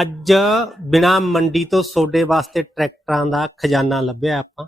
ਅੱਜ ਬਿਨਾ ਮੰਡੀ ਤੋਂ ਸੋਡੇ ਵਾਸਤੇ ਟਰੈਕਟਰਾਂ ਦਾ ਖਜ਼ਾਨਾ ਲੱਭਿਆ ਆਪਾਂ।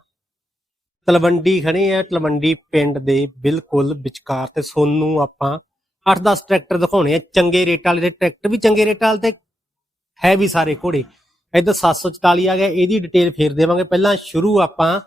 ਤਲਵੰਡੀ ਖੜੇ ਆ, ਤਲਵੰਡੀ ਪਿੰਡ ਦੇ ਬਿਲਕੁਲ ਵਿਚਕਾਰ ਤੇ ਸੋਨੂੰ ਆਪਾਂ 8-10 ਟਰੈਕਟਰ ਦਿਖਾਉਣੇ ਆ। ਚੰਗੇ ਰੇਟ ਵਾਲੇ ਤੇ ਟਰੈਕਟਰ ਵੀ ਚੰਗੇ ਰੇਟ ਵਾਲੇ ਤੇ ਹੈ ਵੀ ਸਾਰੇ ਘੋੜੇ। ਇੱਧਰ 744 ਆ ਗਿਆ, ਇਹਦੀ ਡਿਟੇਲ ਫੇਰ ਦੇਵਾਂਗੇ। ਪਹਿਲਾਂ ਸ਼ੁਰੂ ਆਪਾਂ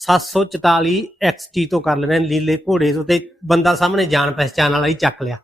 744 XT ਤੋਂ ਕਰ ਲੈਣਾ ਲੀਲੇ ਘੋੜੇ ਤੋਂ ਤੇ ਬੰਦਾ ਸਾਹਮਣੇ ਜਾਣ ਪਹਿਚਾਨ ਵਾਲਾ ਹੀ ਚੱਕ ਲਿਆ।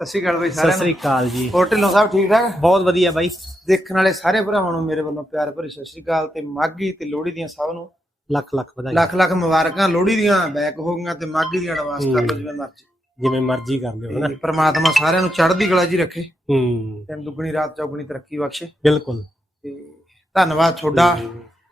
ਸਤਿ ਸ਼੍ਰੀ ਅਕਾਲ ਬਈ ਸਤਿ ਸਾਰਿਆਂ ਸ੍ਰੀ ਨੂੰ ਅਕਾਲ ਜੀ। ਹੋਰ ਢਿੱਲੋਂ ਸਾਹਿਬ ਠੀਕ ਠਾਕ? ਬਹੁਤ ਵਧੀਆ ਬਾਈ। ਦੇਖਣ ਵਾਲੇ ਸਾਰੇ ਭਰਾਵਾਂ ਨੂੰ ਮੇਰੇ ਵੱਲੋਂ ਪਿਆਰ ਭਰੀ ਸਤਿ ਸ਼੍ਰੀ ਅਕਾਲ ਤੇ ਮਾਗੀ ਤੇ ਲੋਹੜੀ ਦੀਆਂ ਸਭ ਨੂੰ ਲੱਖ ਲੱਖ ਵਧਾਈ ਲੱਖ ਲੱਖ ਮੁਬਾਰਕਾਂ। ਲੋਹੜੀ ਦੀਆਂ ਬੈਕ ਹੋ ਗਈਆਂ ਤੇ ਮਾਗੀ ਦੀਆਂ ਐਡਵਾਂਸ ਕਰ ਲਓ ਜਿਵੇਂ ਮਰਜ਼ੀ। ਜਿਵੇਂ ਮਰਜ਼ੀ ਕਰ ਲਿਓ ਹਨਾ? ਤੇ ਪ੍ਰਮਾਤਮਾ ਸਾਰਿਆਂ ਨੂੰ ਚੜ੍ਹਦੀ ਕਲਾ ਜੀ ਰੱਖੇ। ਹੂੰ। ਦਿਨ ਦੁੱਗਣੀ ਰਾਤ ਚੌਗਣੀ ਤਰੱਕੀ ਬਖਸ਼ੇ। ਬਿਲਕੁਲ। ਤੇ ਧੰਨਵਾਦ ਤੁਹਾਡਾ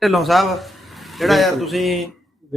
ਢਿੱਲੋਂ ਸਾਹਿਬ। ਜਿਹੜਾ ਯਾਰ ਤੁਸੀਂ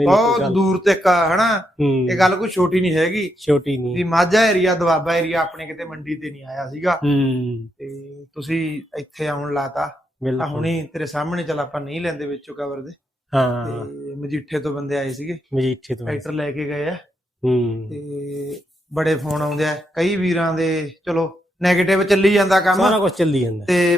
ਬਹੁਤ ਦੂਰ ਤੱਕ ਹਨਾ? ਹੂੰ। ਇਹ ਗੱਲ ਕੋਈ ਛੋਟੀ ਨਹੀਂ ਹੈਗੀ। ਛੋਟੀ ਵੀ ਨਹੀਂ ਮਾਝਾ ਏਰੀਆ ਦਵਾਬਾ ਏਰੀਆ ਆਪਣੇ ਕਿਤੇ ਮੰਡੀ ਤੇ ਨਹੀਂ ਆਇਆ ਸੀਗਾ। ਹੂੰ। ਤੇ ਤੁਸੀਂ ਇੱਥੇ ਆਉਣ ਲਾਤਾ। ਆ ਹੁਣੀ ਤੇਰੇ ਸਾਹਮਣੇ ਚੱਲ ਆਪਾਂ ਨਹੀਂ ਲੈਂਦੇ ਵਿੱਚੋਂ ਕਵਰ ਦੇ। ਹਾਂ। ਤੇ ਮਜੀਠੇ ਤੋਂ ਬੰਦੇ ਆਏ ਸੀਗੇ। ਮਜੀਠੇ ਤੋਂ ਟਰੈਕਟਰ ਲੈ ਕੇ ਗਏ ਆ। ਹੂੰ। ਤੇ ਬੜੇ ਫੋਨ ਆਉਂਦੇ ਆ। ਕਈ ਵੀਰਾਂ ਦੇ ਚਲੋ 네ਗੇਟਿਵ ਚੱਲੀ ਜਾਂਦਾ ਕੰਮ। ਸਾਰਾ ਕੁਝ ਚੱਲੀ ਜਾਂਦਾ। ਤੇ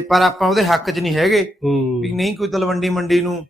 ਪਰ ਆਪਾਂ ਉਹਦੇ ਹੱਕ 'ਚ ਨਹੀਂ ਹੈਗੇ। ਵੀ ਨਹੀਂ ਕੋਈ ਤਲਵੰਡੀ ਮੰਡੀ ਨੂੰ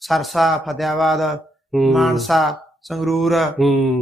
ਸਰਸਾ ਫਤਿਆਬਾਦ ਮਾਨਸਾ ਸੰਗਰੂਰ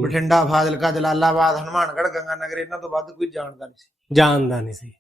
ਬਠਿੰਡਾ ਫਾਜ਼ਿਲਕਾ ਜਲਾਲਾਬਾਦ ਹਨੂਮਾਨਗੜ੍ਹ ਗੰਗਾਨਗਰ ਇਹਨਾਂ ਤੋਂ ਵੱਧ ਕੋਈ ਜਾਣਦਾ ਨਹੀਂ ਸੀ। ਜਾਣਦਾ ਨਹੀਂ ਸੀ।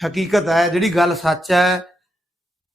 ਹਕੀਕਤ ਹੈ ਜਿਹੜੀ ਗੱਲ ਸੱਚ ਹੈ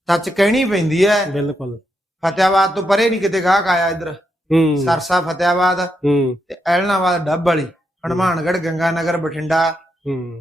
ਸੱਚ ਕਹਿਣੀ ਪੈਂਦੀ ਹੈ। ਬਿਲਕੁਲ। ਫਤਿਆਬਾਦ ਤੋਂ ਪਰੇ ਨਹੀਂ ਕਿਤੇ ਗਾਹਕ ਆਇਆ ਇੱਧਰ। ਸਰਸਾ ਫਤਿਆਬਾਦ ਤੇ ਐਲਨਾਬਾਦ ਡੱਬ ਵਾਲੀ ਹਨੂਮਾਨਗੜ੍ਹ ਗੰਗਾਨਗਰ ਬਠਿੰਡਾ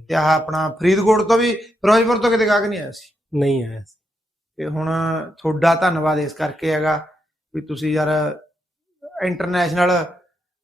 ਤੇ ਆਹ ਆਪਣਾ ਫਰੀਦਕੋਟ ਤੋਂ ਵੀ ਫਿਰੋਜ਼ਪੁਰ ਤੋਂ ਕਿਤੇ ਗਾਹਕ ਨਹੀਂ ਆਇਆ ਸੀ। ਨਹੀਂ ਆਇਆ ਸੀ। ਤੇ ਹੁਣ ਤੁਹਾਡਾ ਧੰਨਵਾਦ ਇਸ ਕਰਕੇ ਹੈਗਾ ਵੀ ਤੁਸੀਂ ਯਾਰ ਇੰਟਰਨੈਸ਼ਨਲ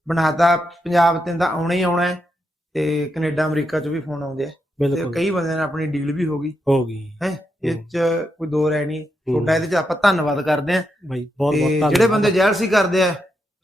ਬਣਾਤਾ। ਪੰਜਾਬ ਤੇ ਤਾਂ ਆਉਣਾ ਹੀ ਆਉਣਾ ਹੈ ਤੇ ਕੈਨੇਡਾ ਅਮਰੀਕਾ ਚ ਵੀ ਫੋਨ ਆਉਂਦੇ ਆ। ਤੇ ਬਿਲਕੁਲ। ਕਈ ਬੰਦਿਆਂ ਨਾਲ ਆਪਣੀ ਡੀਲ ਵੀ ਹੋ ਗਈ। ਹੋ ਗਈ। ਹੈ ਇਹ ਚ ਕੋਈ ਦੋ ਰਹਿ ਨਹੀਂ। ਤੁਹਾਡਾ ਇਹਦੇ ਚ ਆਪਾਂ ਧੰਨਵਾਦ ਕਰਦੇ ਆ ਬਾਈ ਬਹੁਤ ਤੇ ਬਹੁਤ ਧੰਨਵਾਦ। ਜਿਹੜੇ ਬੰਦੇ ਜੈਲਸੀ ਕਰਦੇ ਆ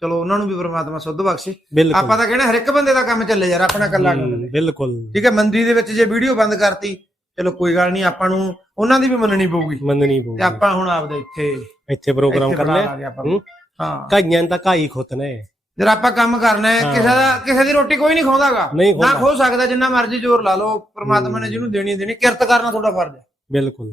ਚਲੋ ਉਹਨਾਂ ਨੂੰ ਵੀ ਪ੍ਰਮਾਤਮਾ ਸੁੱਧ ਬਖਸ਼ੇ। ਬਿਲਕੁਲ। ਆਪਾਂ ਤਾਂ ਕਹਿੰਦੇ ਹਰ ਇੱਕ ਬੰਦੇ ਦਾ ਕੰਮ ਚੱਲੇ ਯਾਰ ਆਪਣਾ ਕੱਲਾ ਕੰਮ ਹੂੰ, ਨਹੀਂ। ਬਿਲਕੁਲ। ਠੀਕ ਹੈ ਮੰਦੀ ਦੇ ਵਿੱਚ ਜੇ ਵੀਡੀਓ ਬੰਦ ਕਰਤੀ ਚਲੋ ਕੋਈ ਗੱਲ ਨਹੀਂ ਆਪਾਂ ਨੂੰ ਉਹਨਾਂ ਦੀ ਵੀ ਮੰਨਣੀ ਪਊਗੀ। ਮੰਨਣੀ ਤੇ ਪਊਗੀ ਆਪਾਂ ਹੁਣ ਆਪਦੇ ਇੱਥੇ ਇੱਥੇ ਪ੍ਰੋਗਰਾਮ ਇੱਥੇ ਕਰ ਬਣਾ ਲਿਆ। ਲਾਂਗੇ ਆਪਾਂ ਨੂੰ। ਹੂੰ। ਹਾਂ। ਕਾਈਆਂ ਤਾਂ ਕਾਈ ਖੁੱਤਨੇ। ਜਦ ਆਪਾਂ ਕੰਮ ਕਰਨਾ ਹੈ। ਕਿਸੇ ਦਾ ਕਿਸੇ ਦੀ ਰੋਟੀ ਕੋਈ ਨਹੀਂ ਖਾਉਂਦਾਗਾ ਨਹੀਂ ਨਾ ਖੋ ਸਕਦਾ ਜਿੰਨਾ ਮਰਜ਼ੀ ਜ਼ੋਰ ਲਾ ਲਓ ਪ੍ਰਮਾਤਮਾ ਨੇ ਜਿਹਨੂੰ ਦੇਣੀ ਦੇਣੀ ਕਿਰਤ ਕਰਨਾ ਤੁਹਾਡਾ ਫਰਜ਼ ਹੈ। ਬਿਲਕੁਲ।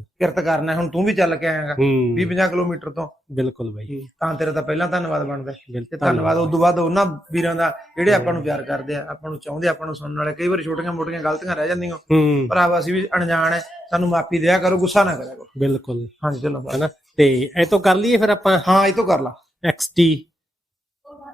ਕਿਰਤ ਕਰਨਾ ਹੈ। ਹੁਣ ਤੂੰ ਵੀ ਚੱਲ ਕੇ ਆਏਗਾ ਹੂੰ। 20 50 ਕਿਲੋਮੀਟਰ ਤੋਂ। ਬਿਲਕੁਲ ਬਾਈ। ਤਾਂ ਤੇਰਾ ਤਾਂ ਪਹਿਲਾਂ ਧੰਨਵਾਦ ਬਣਦਾ ਹੈ। ਤੇ ਬਿਲਕੁਲ ਧੰਨਵਾਦ ਉਸ ਤੋਂ ਬਾਅਦ ਉਹਨਾਂ ਵੀਰਾਂ ਦਾ ਜਿਹੜੇ ਆਪਾਂ ਨੂੰ ਪਿਆਰ ਕਰਦੇ ਆ ਆਪਾਂ ਨੂੰ ਚਾਹੁੰਦੇ ਆ, ਆਪਾਂ ਨੂੰ ਸੁਣਨ ਵਾਲੇ ਕਈ ਵਾਰੀ ਛੋਟੀਆਂ ਮੋਟੀਆਂ ਗਲਤੀਆਂ ਰਹਿ ਜਾਂਦੀਆਂ। ਹੂੰ। ਭਰਾਵਾ ਅਸੀਂ ਵੀ ਅਣਜਾਣ ਹੈ ਸਾਨੂੰ ਮਾਫੀ ਦਿਆ ਕਰੋ ਗੁੱਸਾ ਨਾ ਕਰਿਆ ਕਰੋ। ਬਿਲਕੁਲ। ਹਾਂਜੀ ਚਲੋ। ਹੈਨਾ? ਤੇ ਇਹ ਤੋਂ ਕਰ ਲਈਏ ਫਿਰ ਆਪਾਂ? ਹਾਂ ਇਹ ਤੋਂ ਕਰ ਲਾ। XT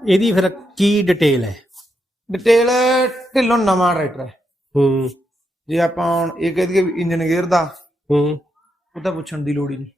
ਇਹਦੀ ਫਿਰ ਕੀ ਡਿਟੇਲ ਹੈ? ਡਿਟੇਲ ਢਿੱਲੋਂ ਨਵਾਂ ਰਾਈਟਰ ਹੈ। ਹੂੰ। ਜੇ ਆਪਾਂ ਹੁਣ ਇਹ ਕਹਿ ਦਈਏ ਇੰਜਨ ਗੇਅਰ ਦਾ ਹੂੰ। ਉਹ ਤਾਂ ਪੁੱਛਣ ਦੀ ਲੋੜ ਹੀ ਨਹੀਂ।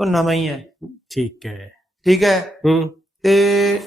ਉਹ ਨਵਾਂ ਹੀ ਹੈ। ਠੀਕ ਹੈ। ਠੀਕ ਹੈ? ਹੂੰ। ਤੇ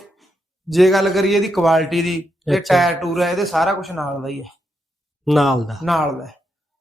ਜੇ ਗੱਲ ਕਰੀਏ ਇਹਦੀ ਕੁਆਲਿਟੀ ਦੀ ਤੇ। ਟਾਇਰ ਟੂਰ ਹੈ ਇਹਦੇ ਸਾਰਾ ਕੁਝ ਨਾਲ ਦਾ ਹੀ ਹੈ। ਨਾਲ ਦਾ। ਨਾਲ ਦਾ।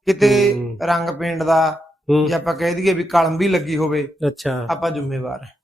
ਕਿਤੇ। ਰੰਗ ਪੇਂਟ ਦਾ ਜੇ ਆਪਾਂ ਕਹਿ ਦਈਏ ਵੀ ਕਲਮ ਵੀ ਲੱਗੀ ਹੋਵੇ ਅੱਛਾ। ਆਪਾਂ ਜ਼ਿੰਮੇਵਾਰ ਹਾਂ।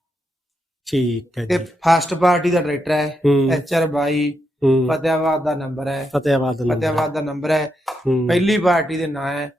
ਠੀਕ ਹੈ ਤੇ ਜੀ। ਫਸਟ ਪਾਰਟੀ ਦਾ ਟਰੈਕਟਰ ਹੈ ਹੂੰ। ਐਚਆਰ 22 ਹੂੰ। ਫਤਿਆਬਾਦ ਦਾ ਨੰਬਰ ਹੈ। ਫਤਿਆਬਾਦ ਦਾ। ਫਤਿਆਬਾਦ ਦਾ ਨੰਬਰ ਹੈ। ਪਹਿਲੀ ਪਾਰਟੀ ਦੇ ਨਾਂ ਹੈ।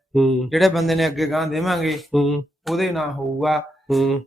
ਜਿਹੜੇ ਬੰਦੇ ਨੇ ਅੱਗੇ ਗਾਂ ਦੇਵਾਂਗੇ ਉਹਦੇ ਨਾਂ ਹੋਊਗਾ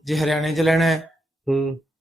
ਜੇ ਹਰਿਆਣੇ ਚ ਲੈਣਾ ਹੈ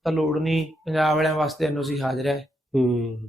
ਤਾਂ ਲੋੜ ਨਹੀਂ ਪੰਜਾਬ ਵਾਲਿਆਂ ਵਾਸਤੇ ਐਨਓਸੀ ਹਾਜ਼ਰ ਹੈ।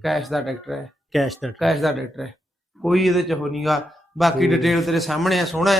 ਕੈਸ਼ ਦਾ ਟਰੈਕਟਰ ਹੈ। ਕੈਸ਼ ਦਾ ਕੈਸ਼ ਦਾ ਟਰੈਕਟਰ ਹੈ। ਕੋਈ ਇਹਦੇ ਚ ਹੋ ਨਹੀਂਗਾ ਬਾਕੀ। ਡਿਟੇਲ ਤੇਰੇ ਸਾਹਮਣੇ ਹੈ ਸੋਹਣਾ।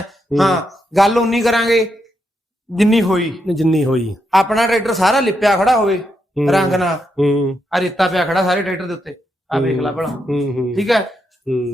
ਹਾਂ ਗੱਲ ਉਨੀ ਕਰਾਂਗੇ। ਜਿੰਨੀ ਹੋਈ। ਜਿੰਨੀ ਹੋਈ। ਆਪਣਾ ਟਰੈਕਟਰ ਸਾਰਾ ਲਿਪਿਆ ਖੜਾ ਹੋਵੇ ਰੰਗ ਨਾਲ। ਹੂੰ। ਆ ਰੇਤਾ ਪਿਆ ਖੜਾ ਸਾਰੇ ਟਰੈਕਟਰ ਦੇ ਉੱਤੇ। ਆ ਵੇਖ ਲੈ ਭਲਾ। ਠੀਕ ਹੈ?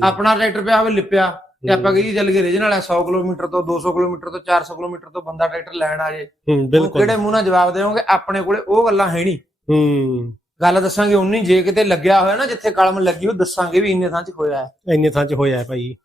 ਆਪਣਾ ਟਰੈਕਟਰ ਪਿਆ ਹੋਵੇ ਲਿਪਿਆ। ਤੇ ਆਪਾਂ ਕਹੀ ਚੱਲ ਗਏ ਰੀਜਨਲ ਹੈ 100 ਕਿਲੋਮੀਟਰ ਤੋਂ 200 ਕਿਲੋਮੀਟਰ ਤੋਂ 400 ਕਿਲੋਮੀਟਰ ਤੋਂ ਬੰਦਾ ਟਰੈਕਟਰ ਲੈਣ ਆ ਜੇ। ਬਿਲਕੁਲ। ਕਿਹੜੇ ਮੂੰਹ ਨਾਲ ਜਵਾਬ ਦੇਵੋਗੇ? ਆਪਣੇ ਕੋਲੇ ਉਹ ਗੱਲਾਂ ਹੈ ਨਹੀਂ। ਹੂੰ। ਗੱਲ ਦੱਸਾਂਗੇ ਉਨੀ ਜੇ ਕਿਤੇ ਲੱਗਿਆ ਹੋਇਆ ਨਾ ਜਿੱਥੇ ਕਲਮ ਲੱਗੀ ਉਹ ਦੱਸਾਂਗੇ ਵੀ ਇੰਨੇ ਥਾਂ 'ਚ ਹੋਇਆ ਹੈ। ਇੰਨੇ ਥਾਂ ਚ ਹੋਇਆ ਹੈ ਭਾਈ।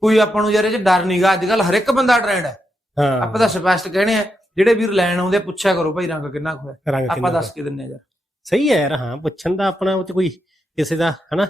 ਕੋਈ ਆਪਾਂ ਨੂੰ ਯਾਰ ਇਹ 'ਚ ਡਰ ਨਹੀਂਗਾ ਅੱਜ ਕੱਲ ਹਰ ਇੱਕ ਬੰਦਾ ਟ੍ਰੈਂਡ ਹੈ। ਹਾਂ। ਆਪਾਂ ਤਾਂ ਸਪਸ਼ਟ ਕਹਿਣੇ ਆ ਜਿਹੜੇ ਵੀਰ ਲੈਣ ਆਉਂਦੇ ਪੁੱਛਿਆ ਕਰੋ ਭਾਈ ਰੰਗ ਕਿੰਨਾ ਕੁ ਰੰਗ ਆਪਾਂ ਕਿੰਨਾ ਦੱਸ ਕੇ ਦਿੰਨੇ ਆ ਯਾਰ। ਸਹੀ ਹੈ ਯਾਰ ਹਾਂ ਪੁੱਛਣ ਦਾ ਆਪਣਾ ਉਹ ਚ ਕੋਈ ਕਿਸੇ ਦਾ ਹਨਾ?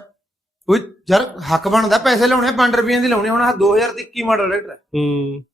ਕੋਈ ਯਾਰ ਹੱਕ ਬਣਦਾ ਪੈਸੇ ਲਾਉਣੇ 5 ਰੁਪਈਆਂ ਦੀ ਲਾਉਣੀ ਹੁਣ ਆਹ 2021 ਮਾਡਲ ਰੇਟ ਹੈ। ਹੂੰ।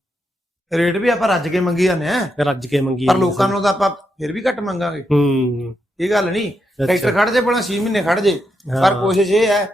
ਰੇਟ ਵੀ ਆਪਾਂ ਰੱਜ ਕੇ ਮੰਗੀ ਜਾਂਦੇ ਆ। ਰੱਜ ਕੇ ਮੰਗੀ ਪਰ ਲੋਕਾਂ ਨੂੰ ਤਾਂ ਆਪਾਂ ਫਿਰ ਵੀ ਘੱਟ ਮੰਗਾਂਗੇ। ਹੂੰ। ਇਹ ਗੱਲ ਨਹੀਂ। ਟਰੈਕਟਰ ਖੜ ਜੇ ਬਣਾ 6 ਮਹੀਨੇ ਖੜ ਜੇ। ਹਾਂ। ਪਰ ਕੋਸ਼ਿਸ਼ ਇਹ ਹੈ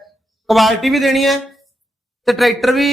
ਕੁਆਲਿਟੀ ਵੀ ਦੇਣੀ ਹੈ ਤੇ ਟਰੈਕਟਰ ਵੀ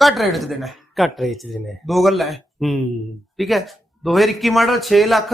ਘੱਟ ਰੇਟ 'ਚ ਦੇਣਾ ਹੈ। ਘੱਟ ਰੇਚ ਦੇ ਨੇ ਦੋ ਗੱਲਾਂ ਹੈ। ਹੂੰ। ਠੀਕ ਹੈ? 2021 ਮਾਡਲ 6 ਲੱਖ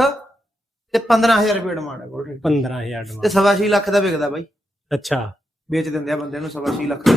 ਤੇ 15000 ਰੁਪਏ ਡਿਮਾਂਡ ਹੈ ਕੋਲ ਟਰੈਕਟਰ 15000 ਤੇ ਡਿਮਾਂਡ ਸਵਾ ਛੇ ਲੱਖ ਦਾ ਵਿਕਦਾ ਬਾਈ। ਅੱਛਾ। ਵੇਚ ਦਿੰਦੇ ਆ ਬੰਦੇ ਨੂੰ ਸਵਾ ਛੇ ਲੱਖ ਦਾ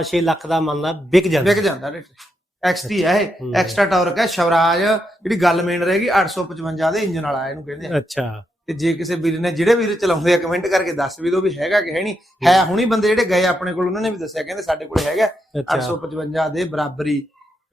ਵੇਚ ਲੱਖ ਦਾ ਮੰਨਦਾ ਵਿਕ ਜਾਂਦਾ। ਵਿਕ ਜਾਂਦਾ ਟਰੈਕਟਰ XT ਹੈ ਇਹ। ਐਕਸਟਰਾ ਟਾਰਕ ਹੈ ਸ਼ਵਰਾਜ ਜਿਹੜੀ ਗੱਲ ਮੇਨ ਰਹੇਗੀ 855 ਦੇ ਇੰਜਨ ਵਾਲਾ ਇਹਨੂੰ ਕਹਿੰਦੇ ਆ। ਅੱਛਾ। ਤੇ ਜੇ ਕਿਸੇ ਵੀਰ ਨੇ ਜਿਹੜੇ ਵੀਰ ਚਲਾਉਂਦੇ ਆ ਕਮੈਂਟ ਕਰਕੇ ਦੱਸ ਵੀ ਦਿਓ ਵੀ ਹੈਗਾ ਕਿ ਹੈ ਨਹੀਂ। ਹੈ ਹੁਣੀ ਬੰਦੇ ਜਿਹੜੇ ਗਏ ਆਪਣੇ ਕੋਲ ਉਹਨਾਂ ਨੇ ਵੀ ਦੱਸਿਆ ਕਹਿੰਦੇ ਸਾਡੇ ਕੋਲ ਹੈਗਾ ਅੱਛਾ। 855 ਦੇ ਬਰਾਬਰੀ।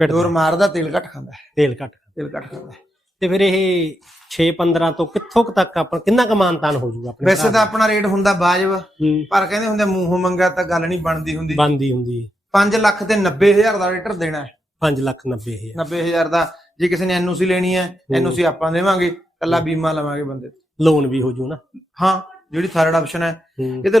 ਡੋਰ ਮਾਰਦਾ ਤੇਲ ਘੱਟ ਖਾਂਦਾ ਹੈ। ਤੇਲ ਘੱਟ ਤੇਲ ਘੱਟ ਖਾਂਦਾ ਹੈ। ਤੇ ਫਿਰ ਇਹ 6 15 ਤੋਂ ਕਿੱਥੋਂ ਕੁ ਤੱਕ ਆਪਾਂ ਕਿੰਨਾ ਕੁ ਮਾਨਤਾਨ ਹੋ ਜਾਊਗਾ ਆਪਣੇ ਵੈਸੇ ਤਾਂ ਆਪਣਾ ਰੇਟ ਹੁੰਦਾ ਬਾਜਬ ਹੂੰ। ਪਰ ਕਹਿੰਦੇ ਹੁੰਦੇ ਮੂੰਹੋਂ ਮੰਗਾ ਤਾਂ ਗੱਲ ਨਹੀਂ ਬਣਦੀ ਹੁੰਦੀ। ਬੰਦੀ ਹੁੰਦੀ 5 ਲੱਖ ਤੇ 90000 ਦਾ ਲੀਟਰ ਦੇਣਾ ਹੈ। 5 ਲੱਖ 90 ਹਜ਼ਾਰ। 90000 ਦਾ ਜੇ ਕਿਸੇ ਨੇ ਐਨਓਸੀ ਲੈਣੀ ਹੈ ਐਨਓਸੀ ਆਪਾਂ ਦੇਵਾਂਗੇ ਕੱਲਾ ਬੀਮਾ ਲਵਾਂਗੇ ਬੰਦੇ ਤੇ। ਲੋਨ ਵੀ ਹੋ ਜੂ ਨਾ। ਹਾਂ ਜਿਹੜੀ ਥਰਡ ਆਪਸ਼ਨ ਹੈ ਹੂੰ। ਇਹ ਤੇ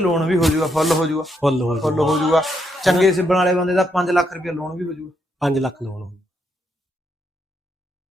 ਲੋਨ ਵੀ ਹੋ ਜਾਊਗਾ ਫੁੱਲ ਹੋ ਜਾਊਗਾ ਫੁੱਲ ਹੋ ਫੁੱਲ ਹੋ ਜਾਊਗਾ ਚੰਗੇ ਸਿਬਣ ਵਾਲੇ ਬੰਦੇ ਦਾ 5 ਲੱਖ ਰੁਪਏ ਲੋਨ ਵੀ ਹੋ ਜਾਊਗਾ 5 ਲੱਖ ਲੋਨ ਹੋ ਜੂ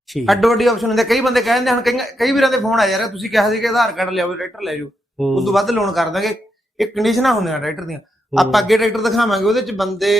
ਠੀਕ। ਅੱਡੋ ਅੱਡੀ ਆਪਸ਼ਨ ਹੁੰਦੇ ਕਈ ਬੰਦੇ ਕਹਿੰਦੇ ਹੁਣ ਕਈ ਕਈ ਵੀਰਾਂ ਦੇ ਫੋਨ ਆ ਯਾਰ ਤੁਸੀਂ ਕਿਹਾ ਸੀ ਕਿ ਆਧਾਰ ਕਾਰਡ ਲਿਆਓ ਟਰੈਕਟਰ ਲੈ ਜਾਓ। ਉਸ ਤੋਂ ਵੱਧ ਲੋਨ ਕਰ ਦਾਂਗੇ। ਇਹ ਕੰਡੀਸ਼ਨਾਂ ਹੁੰਦੀਆਂ ਟਰੈਕਟਰ ਦੀਆਂ। ਆਪਾਂ ਅੱਗੇ ਟਰੈਕਟਰ ਦਿਖਾਵਾਂਗੇ ਉਹਦੇ ਚ ਬੰਦੇ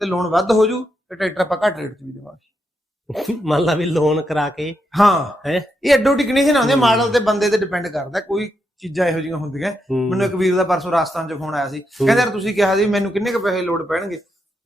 ਤੇ ਲੋਨ ਵੱਧ ਹੋ ਜੂ ਤੇ ਟਰੈਕਟਰ ਆਪਾਂ ਘੱਟ ਰੇਟ 'ਚ ਵੀ ਦੇਵਾਂਗੇ। ਮੰਨ ਲਾ ਵੀ ਲੋਨ ਕਰਾ ਕੇ। ਹਾਂ। ਹੈਂ? ਇਹ ਅੱਡੋ ਕੰਡੀਸ਼ਨ ਆਉਂਦੀ। ਮਾਡਲ ਤੇ ਬੰਦੇ ਤੇ ਡਿਪੈਂਡ ਕਰਦਾ ਕੋਈ ਚੀਜ਼ਾਂ ਇਹੋ ਜਿਹੀਆਂ ਹੁੰਦੀਆਂ। ਮੈਨੂੰ ਇੱਕ ਵੀਰ ਦਾ ਪਰਸੋਂ ਰਾਜਸਥਾਨ 'ਚ ਫੋਨ ਆਇਆ ਸੀ। ਕਹਿੰਦਾ ਯਾਰ ਤੁਸੀਂ ਕਿਹਾ ਸੀ ਮੈਨੂੰ ਕਿੰਨੇ ਕੁ ਪੈਸੇ ਲੋਡ ਪੈਣਗੇ?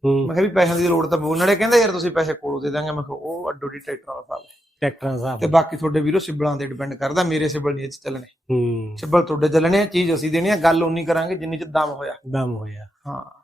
ਮੈਂ ਕਿਹਾ ਵੀ ਪੈਸਿਆਂ ਦੀ ਲੋੜ ਤਾਂ ਬਹੁਤ ਨਾਲੇ ਕਹਿੰਦਾ ਯਾਰ ਤੁਸੀਂ ਪੈਸੇ ਕੋਲੋਂ ਦੇ ਦਾਂਗੇ। ਮੈਂ ਕਿਹਾ ਉਹ ਅੱਡੋ ਅੱਡੀ ਟਰੈਕਟਰਾਂ ਦਾ ਹਿਸਾਬ ਹੈ। ਟਰੈਕਟਰਾਂ ਸਾਹਿਬ ਤੇ ਬਾਕੀ ਤੁਹਾਡੇ ਵੀਰੋ ਸਿਬਲਾਂ ਤੇ ਡਿਪੈਂਡ ਕਰਦਾ। ਮੇਰੇ ਸਿਬਲ ਨਹੀਂ ਇਹ 'ਚ ਚੱਲਣੇ। ਹੂੰ। ਸਿਬਲ ਤੁਹਾਡੇ ਚੱਲਣੇ ਆ ਚੀਜ਼ ਅਸੀਂ ਦੇਣੀ ਆ। ਗੱਲ ਉਨੀ ਕਰਾਂਗੇ ਜਿੰਨੀ ਚ ਦਮ ਹੋਇਆ। ਦਮ ਹੋਇਆ। ਹਾਂ।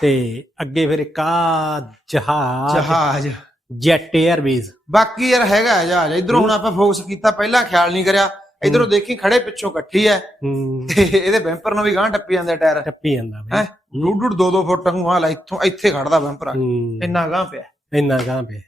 ਤੇ ਅੱਗੇ ਫਿਰ ਇੱਕ ਆ ਜਹਾਜ਼। ਜਹਾਜ਼। ਜੈਟ 에ਅਰਵੇਜ਼ ਬਾਕੀ ਯਾਰ ਹੈਗਾ ਜਹਾਜ਼। ਇਧਰੋਂ ਹੁਣ ਆਪਾਂ ਫੋਕਸ ਕੀਤਾ ਪਹਿਲਾਂ ਖਿਆਲ ਨਹੀਂ ਕਰਿਆ। ਇਧਰੋਂ ਦੇਖੀ ਖੜੇ ਪਿੱਛੋਂ ਇਕੱਠੀ ਐ। ਹੂੰ। ਤੇ ਇਹਦੇ ਬੈਂਪਰ ਨੂੰ ਵੀ ਗਾਂ ਟੱਪੀ ਜਾਂਦੇ ਟਾਇਰ। ਟੱਪੀ ਜਾਂਦਾ ਬਈ ਹੈ? ਡੂਡ ਡੂਡ 2-2 ਫੁੱਟ ਨੂੰ ਹਾਲ ਇੱਥੋਂ ਇੱਥੇ ਖੜਦਾ ਬੈਂਪਰ ਆ। ਹੂੰ। ਇੰਨਾ ਗਾਂ ਪਿਆ। ਇੰਨਾ ਗਾਂ ਪੇ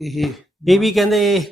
ਇਹ। ਇਹ ਵੀ ਕਹਿੰਦੇ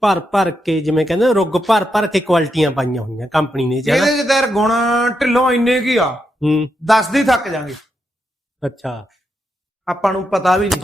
ਭਰ ਭਰ ਕੇ ਜਿਵੇਂ ਕਹਿੰਦੇ ਰੁੱਗ ਭਰ ਭਰ ਕੇ ਕੁਆਲਿਟੀਆਂ ਪਾਈਆਂ ਹੋਈਆਂ ਕੰਪਨੀ ਨੇ ਜਿਹੜਾ ਇਹਦੇ ਯਾਰ ਗੁਣ ਢਿੱਲੋਂ ਇੰਨੇ ਕੀ ਆ? ਹੂੰ। ਦੱਸਦੇ ਥੱਕ ਜਾਾਂਗੇ। ਅੱਛਾ। ਆਪਾਂ ਨੂੰ ਪਤਾ ਵੀ ਨਹੀਂ।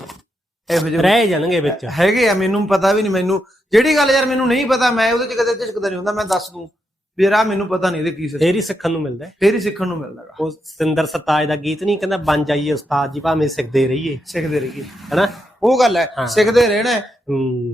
ਇਹੋ ਜਿਹੇ ਰਹਿ ਜਾਣਗੇ ਵਿੱਚ। ਹੈਗੇ ਆ ਮੈਨੂੰ ਪਤਾ ਵੀ ਨਹੀਂ ਮੈਨੂੰ ਜਿਹੜੀ ਗੱਲ ਯਾਰ ਮੈਨੂੰ ਨਹੀਂ ਪਤਾ ਮੈਂ ਉਹਦੇ ਚ ਕਦੇ ਝਿਜਕਦਾ ਨਹੀਂ ਹੁੰਦਾ ਮੈਂ ਦੱਸ ਦੂੰ ਵੀ ਯਾਰ ਮੈਨੂੰ ਪਤਾ ਨਹੀਂ ਇਹਦੇ ਕੀ ਸਿਸਟਮ ਫੇਰ ਹੀ ਸਿੱਖਣ ਨੂੰ ਮਿਲਦਾ। ਫੇਰ ਹੀ ਸਿੱਖਣ ਨੂੰ ਮਿਲਦਾਗਾ ਉਹ ਸਿੰਦਰ ਸਤਾਜ ਦਾ ਗੀਤ ਨਹੀਂ ਕਹਿੰਦਾ ਬਣ ਜਾਈਏ ਉਸਤਾਦ ਜੀ ਭਾਵੇਂ ਸਿੱਖਦੇ ਰਹੀਏ। ਸਿੱਖਦੇ ਰਹੀਏ। ਹੈਨਾ? ਉਹ ਗੱਲ ਹੈ। ਸਿੱਖਦੇ ਰਹਿਣਾ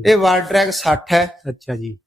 ਇਹ ਵਾਰ ਟਰੈਕ 60 ਹੈ। ਅੱਛਾ ਜੀ।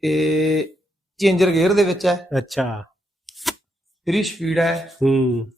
ਤੇ ਚੇਂਜਰ ਗੇਅਰ ਦੇ ਵਿੱਚ ਹੈ। ਅੱਛਾ। 3 ਸਪੀਡ ਹੈ। ਹੂੰ।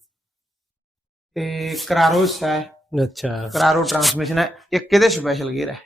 ਤੇ ਕਰਾਰੋਸ ਹੈ। ਅੱਛਾ। ਕਰਾਰੋ ਟਰਾਂਸਮਿਸ਼ਨ ਹੈ ਇੱਕ ਇਹਦੇ ਸਪੈਸ਼ਲ ਗੇਅਰ ਹੈ।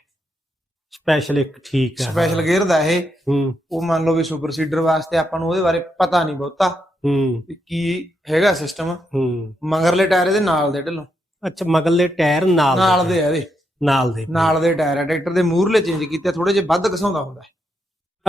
ਸਪੈਸ਼ਲ ਇੱਕ ਠੀਕ ਹੈ। ਸਪੈਸ਼ਲ ਗੇਅਰ ਦਾ ਇਹ। ਹੂੰ। ਉਹ ਮੰਨ ਲਓ ਵੀ ਸੁਪਰ ਸੀਡਰ ਵਾਸਤੇ ਆਪਾਂ ਨੂੰ ਉਹਦੇ ਬਾਰੇ ਪਤਾ ਨਹੀਂ ਬਹੁਤਾ। ਹੂੰ। ਵੀ ਕੀ ਹੈਗਾ ਸਿਸਟਮ ਹੂੰ। ਮਗਰਲੇ ਟਾਇਰ ਇਹਦੇ ਨਾਲ ਦੇ ਢਿੱਲੋਂ। ਅੱਛਾ ਮਗਲੇ ਟਾਇਰ ਨਾਲ ਨਾਲ ਦੇ ਆ ਇਹਦੇ। ਨਾਲ ਦੇ। ਨਾਲ ਦੇ ਟਾਇਰ ਹੈ ਟਰੈਕਟਰ ਦੇ ਮੂਹਰਲੇ ਚੇਂਜ ਕੀਤੇ ਥੋੜੇ ਜਿਹਾ ਵੱਧ ਘਸਾਉਂਦਾ ਹੁੰਦਾ ਹੈ।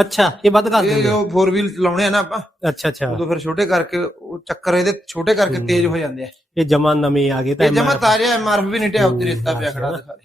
ਅੱਛਾ ਇਹ ਵੱਧ ਕਰ ਇਹ ਦਿੰਦੇ ਜੋ 4 ਵੀਲ ਚਲਾਉਣੇ ਆ ਨਾ ਆਪਾਂ। ਅੱਛਾ ਅੱਛਾ। ਉਦੋਂ ਫਿਰ ਛੋਟੇ ਕਰਕੇ ਉਹ ਚੱਕਰ ਇਹਦੇ ਛੋਟੇ ਕਰਕੇ। ਤੇਜ਼ ਹੋ ਜਾਂਦੇ ਆ। ਇਹ ਜਮਾ ਨਵੇਂ ਆ ਗਏ ਤਾਂ ਇਹ ਜਮਾ ਤਾਰਿਆ ਐਮਆਰਐਫ ਵੀ ਨਹੀਂ ਟਿਆ ਉੱਤੇ ਰੇਤਾ ਪਿਆ ਖੜਾ ਦਿਖਾ ਦੇ।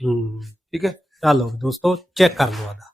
ਠੀਕ ਹੈ? ਚਲੋ ਦੋਸਤੋ ਚੈੱਕ ਕਰ ਲਓ ਆਦਾ।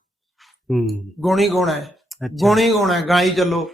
ਹੂੰ। ਗੋਣੀ ਗੋਣਾ ਹੈ। ਗੋਣੀ ਗੋਣਾ ਹੈ ਗਾਈ ਚੱਲੋ।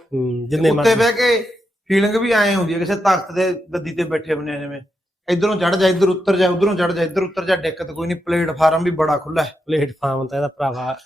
ਜਿੰਨੇ ਉੱਤੇ ਬਹਿ ਕੇ ਫੀਲਿੰਗ ਵੀ ਐਂ ਹੁੰਦੀ ਹੈ ਕਿਸੇ ਤਖਤ ਤੇ ਗੱਦੀ ਤੇ ਬੈਠੇ ਆ ਜਿਵੇਂ ਇਧਰੋਂ ਚੜ ਜਾ ਇਧਰ ਉੱਤਰ ਜਾ ਉਧਰੋਂ ਚੜ ਜਾ ਇਧਰ ਉੱਤਰ ਜਾ ਦਿੱਕਤ ਕੋਈ ਨਹੀਂ ਪਲੇਟਫਾਰਮ ਵੀ ਬੜਾ ਖੁੱਲਾ ਹੈ। ਪਲੇਟਫਾਰਮ ਤਾਂ ਇਹਦਾ ਭਰਾਵਾ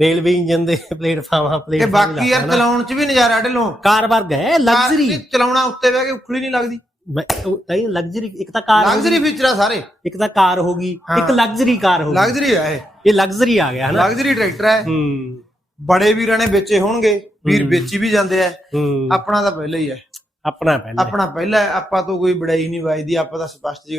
ਰੇਲਵੇ ਇੰਜਨ ਦੇ ਪਲੇਟਫਾਰਮਾਂ ਇਹ ਪਲੇਟਫਾਰਮ ਬਾਕੀ ਯਾਰ ਚਲਾਉਣ ਚ ਵੀ ਨਜ਼ਾਰਾ ਢਿੱਲੋਂ। ਕਾਰ ਵਰਗ ਹੈ ਲਗਜ਼ਰੀ ਇਹ ਚਲਾਉਣਾ ਉੱਤੇ ਬਹਿ ਕੇ ਉਖਲੀ ਨਹੀਂ ਲੱਗਦੀ। ਤਾਂ ਲਗਜ਼ਰੀ ਇੱਕ ਤਾਂ ਕਾਰ ਲਗਜ਼ਰੀ ਫੀਚਰ ਆ ਸਾਰੇ। ਇੱਕ ਤਾਂ ਕਾਰ ਹੋ ਗਈ ਹਾਂ। ਇੱਕ ਲਗਜ਼ਰੀ ਕਾਰ ਹੋ ਗਈ। ਲਗਜ਼ਰੀ ਆ ਇਹ। ਇਹ ਲਗਜ਼ਰੀ ਆ ਗਿਆ ਹਨਾ? ਲਗਜ਼ਰੀ ਟਰੈਕਟਰ ਹੈ ਹੂੰ। ਬੜੇ ਵੀਰਾਂ ਨੇ ਵੇਚੇ ਹੋਣਗੇ ਵੀਰ। ਵੇਚੀ ਵੀ ਜਾਂਦੇ ਆ। ਹੂੰ। ਆਪਣਾ ਤਾਂ ਪਹਿਲਾਂ ਹੀ ਹੈ ਆਪਣਾ ਪਹਿਲਾ। ਆਪਣਾ ਪਹਿਲਾ ਆਪਾਂ ਤੋਂ ਕੋਈ ਬੜਾਈ ਨਹੀਂ ਵੱਜਦੀ ਆਪਾਂ ਤਾਂ ਸਪਸ਼ਟ ਜੀ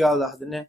ਗੱਲ ਦੱਸ ਦਿੰਨੇ ਆ।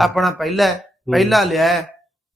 ਆਪਣਾ ਪਹਿਲਾ ਹੈ ਪਹਿਲਾ ਲਿਆ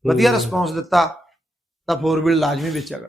ਵਧੀਆ। ਰਿਸਪੌਂਸ ਦਿੱਤਾ ਤਾਂ 4 ਵੀਲ ਲਾਜ਼ਮੀ ਵੇਚਿਆ ਕਰ।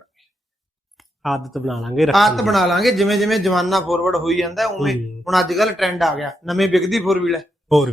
ਆਦਤ ਬਣਾ ਲਾਂਗੇ ਰੱਖਣ ਆਦਤ ਦੀ। ਬਣਾ ਲਾਂਗੇ ਜਿਵੇਂ ਜਿਵੇਂ ਜਮਾਨਾ ਫੋਰਵਰਡ ਹੋਈ ਜਾਂਦਾ ਉਵੇਂ ਹੂੰ। ਹੁਣ ਅੱਜ ਕੱਲ ਟ੍ਰੈਂਡ ਆ ਗਿਆ ਨਵੇਂ ਵਿਕਦੀ 4 ਵੀਲ ਹੈ।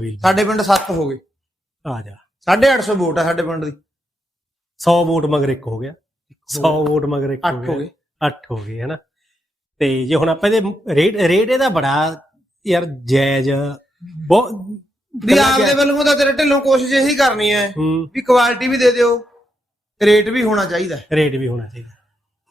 ਵੀ ਸਾਡੇ ਪਿੰਡ 7 ਹੋ ਗਏ। ਆ ਜਾ। 850 ਵੋਟ ਹੈ ਸਾਡੇ ਪਿੰਡ ਦੀ। 100 ਵੋਟ ਮਗਰ ਇੱਕ ਹੋ ਗਿਆ। 100 ਵੋਟ ਮਗਰ ਇੱਕ 8 ਹੋ ਗਏ। 8 ਹੋ ਗਏ ਹਨਾ। ਤੇ ਜੇ ਹੁਣ ਆਪਾਂ ਇਹਦੇ ਰੇਟ ਰੇਟ ਇਹਦਾ ਬੜਾ ਯਾਰ ਜਾਇਜ਼ ਬਹੁਤ ਵੀ ਆਪਦੇ ਵੱਲੋਂ ਤਾਂ ਤੇਰੇ ਢਿੱਲੋਂ ਕੋਸ਼ਿਸ਼ ਇਹੀ ਕਰਨੀ ਹੈ ਹੂੰ। ਵੀ ਕੁਆਲਿਟੀ ਵੀ ਦੇ ਦਿਓ ਰੇਟ ਵੀ ਹੋਣਾ ਚਾਹੀਦਾ। ਹੈ। ਰੇਟ ਵੀ ਹੋਣਾ ਚਾਹੀਦਾ।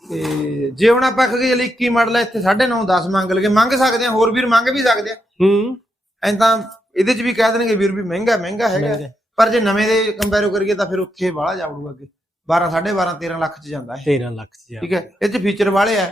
ਤੇ ਜੇ ਹੁਣ ਆਪਾਂ ਕਹੀਏ ਚਲ 21 ਮਾਡਲ ਹੈ ਇੱਥੇ 9.5 10 ਮੰਗ ਲਗੇ ਮੰਗ ਸਕਦੇ ਆ ਹੋਰ ਵੀਰ ਮੰਗ ਵੀ ਸਕਦੇ ਆ। ਹੂੰ। ਐਂ ਤਾਂ ਇਹਦੇ ਚ ਵੀ ਕਹਿ ਦੇਣਗੇ ਵੀਰ ਵੀ ਮਹਿੰਗਾ ਮਹਿੰਗਾ ਹੈਗਾ। ਪਰ ਜੇ ਨਵੇਂ ਦੇ ਕੰਪੇਅਰ ਕਰੀਏ ਤਾਂ ਫਿਰ ਉੱਥੇ ਬਾਹਲਾ ਜਾਊਗਾ ਅੱਗੇ। 12 12.5 13 ਲੱਖ ਚ ਜਾਂਦਾ ਹੈ 13 ਲੱਖ ਚ ਜਾ ਠੀਕ ਹੈ? ਇਹ ਚ ਫੀਚਰ ਵਾਲੇ ਆ।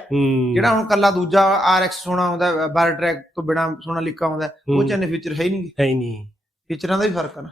ਜਿਹੜਾ ਹੁਣ ਕੱਲਾ ਦੂਜਾ RX ਸੋਨਾ ਆਉਂਦਾ ਬਾਰ ਟਰੈਕ ਤੋਂ ਬਿਨਾ ਸੋਨਾ ਲਿਖਾ ਆਉਂਦਾ ਉਹ ਚ ਇੰਨੇ ਫੀਚਰ ਹੈ ਹੀ ਨਹੀਂ। ਹੈ ਨਹੀਂ। ਫੀਚਰਾਂ ਦਾ ਵੀ ਫ਼ਰਕ ਆ ਨਾ।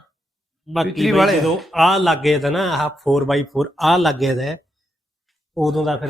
ਬਾਕੀ। ਜਦੋਂ ਆ ਲੱਗੇ ਤਾਂ ਨਾ ਆਹ 4x4 ਆ ਲੱਗੇ ਦਾ ਉਦੋਂ ਦਾ ਫਿਰ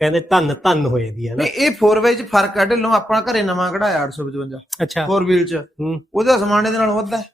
ਕਹਿੰਦੇ ਧੰਨ ਧੰਨ ਹੋਏ ਦੀ ਹੈ ਨਾ। ਨਹੀਂ ਇਹ 4x ਚ ਫ਼ਰਕ ਆ ਢਿੱਲੋਂ ਆਪਣਾ ਘਰੇ ਨਵਾਂ ਕਢਾਇਆ 855 ਅੱਛਾ। 4 ਵੀਲ ਚ। ਹੂੰ। ਉਹਦਾ ਸਮਾਨ ਇਹਦੇ ਨਾਲ ਵੱਧਦਾ। ਹੈ।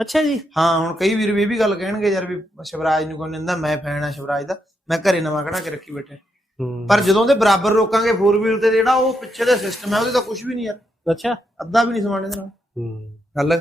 ਅੱਛਾ ਜੀ। ਹਾਂ ਹੁਣ ਕਈ ਵੀਰ ਵੀ ਇਹ ਵੀ ਗੱਲ ਕਹਿਣਗੇ ਯਾਰ ਵੀ ਸ਼ਿਵਰਾਜ ਨੂੰ ਕੋਈ ਕਹਿੰਦਾ ਮੈਂ ਫੈਨ ਆ ਸ਼ਿਵਰਾਜ ਦਾ ਮੈਂ ਘਰੇ ਨਵਾਂ ਕਢਾ ਕੇ ਰੱਖੀ ਬੈਠੇ। ਹੂੰ। ਪਰ ਜਦੋਂ ਦੇ ਬਰਾਬਰ ਰੋਕਾਂਗੇ 4 ਵੀਲ ਤੇ ਜਿਹੜਾ ਉਹ ਪਿੱਛੇ ਦਾ ਸਿਸਟਮ ਹੈ ਉਹਦੇ ਤਾਂ ਕੁਝ ਵੀ ਨਹੀਂ ਯਾਰ। ਅੱਛਾ। ਅੱਧਾ ਵੀ ਨਹੀਂ ਸਮਾਨ ਇਹਦੇ ਨਾਲ। ਹੂੰ। ਗੱਲ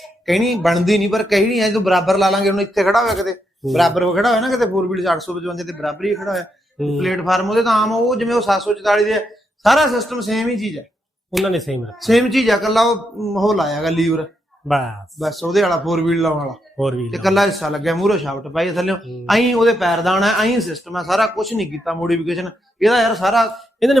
ਕਹਿਣੀ ਬਣਦੀ ਨਹੀਂ ਪਰ ਕਹੀ ਨਹੀਂ ਐ ਜਦੋਂ ਬਰਾਬਰ ਲਾ ਲਾਂਗੇ ਹੁਣ ਇੱਥੇ ਖੜਾ ਹੋਇਆ ਕਿਤੇ। ਬਰਾਬਰ ਹੋ ਖੜਾ ਹੋਇਆ ਨਾ ਕਿਤੇ 4 ਵੀਲ 855 ਤੇ ਬਰਾਬਰ ਹੀ ਖੜਾ ਹੋਇਆ। ਹੂੰ। ਪਲੇਟਫਾਰਮ ਉਹਦੇ ਤਾਂ ਆਮ ਉਹ ਜਿਵੇਂ ਉਹ 744 ਦੇ ਆ, ਸਾਰਾ ਸਿਸਟਮ ਸੇਮ ਹੀ ਚੀਜ਼ ਹੈ ਉਹਨਾਂ ਨੇ ਸੇਮ ਰੱਖਿਆ। ਸੇਮ ਚੀਜ਼ ਆ ਕੱਲਾ ਉਹ ਉਹ ਲਾਇਆਗਾ ਲੀਵਰ। ਬਸ। ਬਸ ਉਹਦੇ ਵਾਲਾ 4 ਵੀਲ ਲਾਉਣ ਵਾਲਾ। ਹੋਰ ਵੀ ਤੇ ਕੱਲਾ ਹਿੱਸਾ ਲੱਗਿਆ ਮੂਹਰੋਂ ਸ਼ਾਫਟ ਪਾਈ ਥੱਲੇ। ਐਂ ਉਹਦੇ ਪੈਰਦਾਨ ਹੈ ਐਂ ਸਿਸਟਮ ਹੈ ਸਾਰਾ ਕੁਝ ਨਹੀਂ ਕੀਤਾ ਮੋਡੀਫਿਕੇਸ਼ਨ ਇਹਦਾ ਯਾਰ ਸਾਰਾ ਇਹਨਾਂ ਨੇ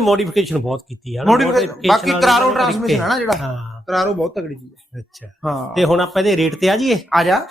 ਮੋਡੀਫਿਕੇਸ਼ਨ ਬਹੁਤ ਕੀਤੀ ਹੈ ਬਾਕੀ ਵਾਲੇ ਕਰਾਰੋ। ਟਰਾਂਸਮਿਸ਼ਨ ਹੈ ਨਾ ਜਿਹੜਾ। ਹਾਂ। ਕਰਾਰੋ ਬਹੁਤ ਤਗੜੀ ਚੀਜ਼ ਹੈ ਅੱਛਾ। ਹਾਂ। ਤੇ ਹੁਣ ਆਪਾਂ ਇਹਦੇ ਰੇਟ ਤੇ ਆ ਜਾਈਏ? ਆ ਜਾ।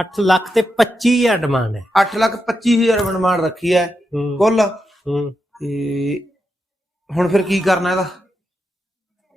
8 ਲੱਖ ਤੇ 25000 ਡਿਮਾਂਡ ਹੈ। 8 ਲੱਖ 25000 ਬਣਮਾਨ ਰੱਖੀ ਹੈ। ਹੂੰ। ਕੁੱਲ। ਹੂੰ। ਤੇ ਹੁਣ ਫਿਰ ਕੀ ਕਰਨਾ ਇਹਦਾ?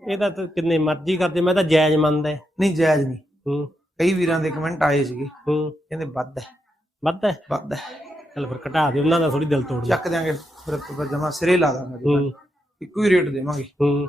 ਇਹਦਾ ਤਾਂ ਕਿੰਨੇ ਮਰਜ਼ੀ ਕਰਦੇ ਮੈਂ ਤਾਂ ਜਾਇਜ਼ ਮੰਨਦਾ ਹੈ। ਨਹੀਂ ਜਾਇਜ਼ ਨਹੀਂ। ਹੂੰ। ਕਈ ਵੀਰਾਂ ਦੇ ਕਮੈਂਟ ਆਏ ਸੀਗੇ। ਹੂੰ। ਕਹਿੰਦੇ ਵੱਧ ਹੈ। ਵੱਧ ਹੈ? ਵੱਧ ਹੈ। ਚਲ ਫਿਰ ਘਟਾ ਦੇ ਉਹਨਾਂ ਦਾ ਥੋੜੀ ਦਿਲ ਤੋੜ ਚੱਕ ਦਿਆਂਗੇ ਫਿਰ ਫਿਰ ਜਮਾ ਸਿਰੇ ਲਾ ਦਾਂਗੇ ਹੂੰ। ਇੱਕੋ ਹੀ ਰੇਟ ਦੇਵਾਂਗੇ। ਹੂੰ।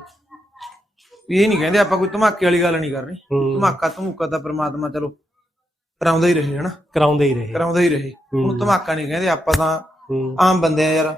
ਵੀ ਇਹ ਨਹੀਂ ਕਹਿੰਦੇ ਆਪਾਂ ਕੋਈ ਧਮਾਕੇ ਵਾਲੀ ਗੱਲ ਨਹੀਂ ਕਰਨੀ। ਹੂੰ। ਧਮਾਕਾ ਧਮੂਕਾ ਤਾਂ ਪ੍ਰਮਾਤਮਾ ਚਲੋ ਕਰਾਉਂਦਾ ਹੀ ਰਹੇ ਹਨਾ? ਕਰਾਉਂਦੇ ਹੀ ਰਹੇ। ਕਰਾਉਂਦਾ ਹੀ ਰਹੇ। ਹੁਣ ਧਮਾਕਾ ਨਹੀਂ ਕਹਿੰਦੇ ਆਪਾਂ ਤਾਂ ਆਮ ਬੰਦੇ ਆ ਯਾਰ।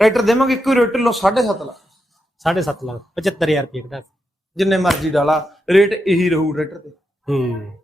ਟਰੈਕਟਰ ਦੇਵਾਂਗੇ ਇੱਕੋ ਰੇਟ ਲੋ 7.5 ਲੱਖ। 7.5 ਲੱਖ 75000 ਰੁਪਏ ਘਟਾ ਕੇ। ਜਿੰਨੇ ਮਰਜ਼ੀ ਡਾਲਾ ਰੇਟ ਇਹੀ ਰਹੂ ਟਰੈਕਟਰ ਤੇ। ਹੂੰ।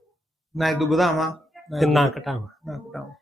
ਨਾ ਇਹ ਵਧਾਵਾਂ ਨਾ ਕਿੰਨਾ ਘਟਾਵਾਂ। ਨਾ ਘਟਾਵਾਂ।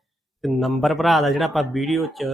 ਤੇ ਨੰਬਰ ਭਰਾ ਦਾ ਜਿਹੜਾ ਆਪਾਂ ਵੀਡੀਓ 'ਚ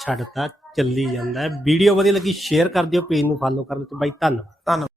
ਛੱਡਤਾ ਚੱਲੀ ਜਾਂਦਾ ਹੈ। ਵੀਡੀਓ ਵਧੀਆ ਲੱਗੀ ਸ਼ੇਅਰ ਕਰ ਦਿਓ ਪੇਜ ਨੂੰ ਫਾਲੋ ਕਰਨ ਤੇ ਬਾਈ ਧੰਨਵਾਦ। ਧੰਨਵਾਦ।